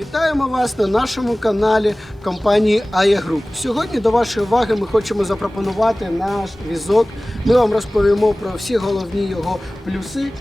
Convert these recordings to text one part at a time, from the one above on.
Вітаємо вас на нашому каналі компанії AIA Group. Сьогодні до вашої уваги ми хочемо запропонувати наш візок. Ми вам розповімо про всі головні його плюси.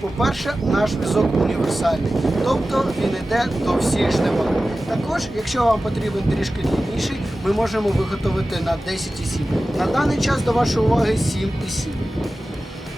По-перше, наш візок універсальний, тобто він йде до всіх жнивок. Також, якщо вам потрібен трішки длинніший, ми можемо виготовити на 10,7. На даний час до вашої уваги 7,7.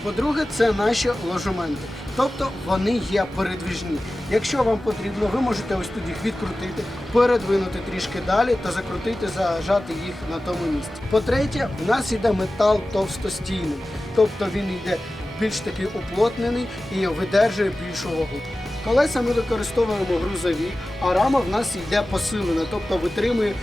По-друге, це наші ложементи. Тобто вони є передвіжні. Якщо вам потрібно, ви можете ось тут їх відкрутити, передвинути трішки далі та закрутити, зажати їх на тому місці. По-третє, в нас йде метал товстостійний, тобто він йде більш такий уплотнений і видержує більшу вагу. Колеса ми використовуємо грузові, а рама в нас йде посилена, тобто витримує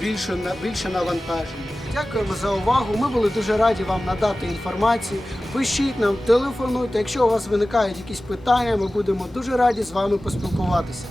більше, більше навантаження. Дякуємо за увагу. Ми були дуже раді вам надати інформацію. Пишіть нам, телефонуйте. Якщо у вас виникають якісь питання, ми будемо дуже раді з вами поспілкуватися.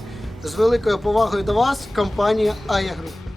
З великою повагою до вас, компанія Group.